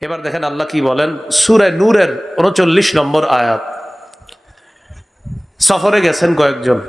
এবার দেখেন আল্লাহ কি বলেন? সুরে নূরের উনচল্লিশ নম্বর আয়াত। সফরে গেছেন কয়েকজন।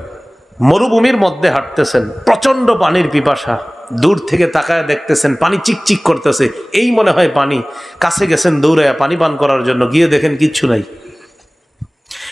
মরুভূমির মধ্যে হাঁটতেছেন। প্রচণ্ড পানির পিপাসা। দূর থেকে তাকায় দেখতেছেন, পানি চিকচিক করতেছে। এই মনে হয় পানি। কাছে গেছেন দৌড়ে পানি পান করার জন্য। গিয়ে দেখেন কিচ্ছু নাই।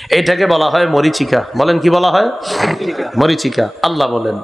এটাকে বলা হয় মরিচিকা। বলেন কি বলা হয়? মরিচিকা। আল্লাহ বলেন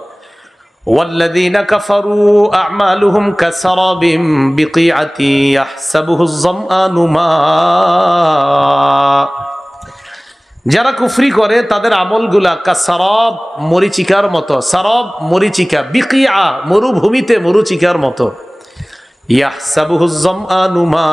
والذين كفروا أعمالهم كسراب بقيعة يحسبه الظمآن ماء যারা কুফরি করে তাদের আমলগুলা কাসারব মরিচিকার মতো সারব মরিচিকা বিকিয়া মরুভূমিতে মরুচিকার মতো ইয়াহসাবুহুজ্জামআনু মা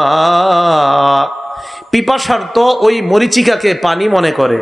পিপাসার্ত ওই মরিচিকাকে পানি মনে করে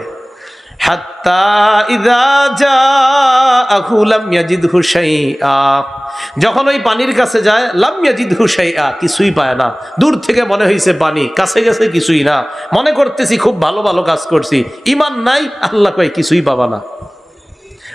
যখন ওই পানির কাছে যায়, লাম ইয়াজিদহু শাইআ, কিছুই পায় না। দূর থেকে মনে হয়েছে পানি, কাছে গেছে কিছুই না। মনে করতেছি খুব ভালো ভালো কাজ করছি। ইমান নাই, আল্লাহ কয় কিছুই পাবা না।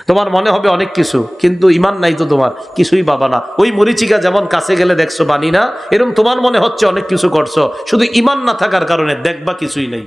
তোমার মনে হবে অনেক কিছু, কিন্তু ইমান নাই তো তোমার, কিছুই পাবা না। ওই মরিচিকা যেমন কাছে গেলে দেখছ বানি না এরকম তোমার মনে হচ্ছে অনেক কিছু করছ। শুধু ইমান না থাকার কারণে দেখবা কিছুই নেই।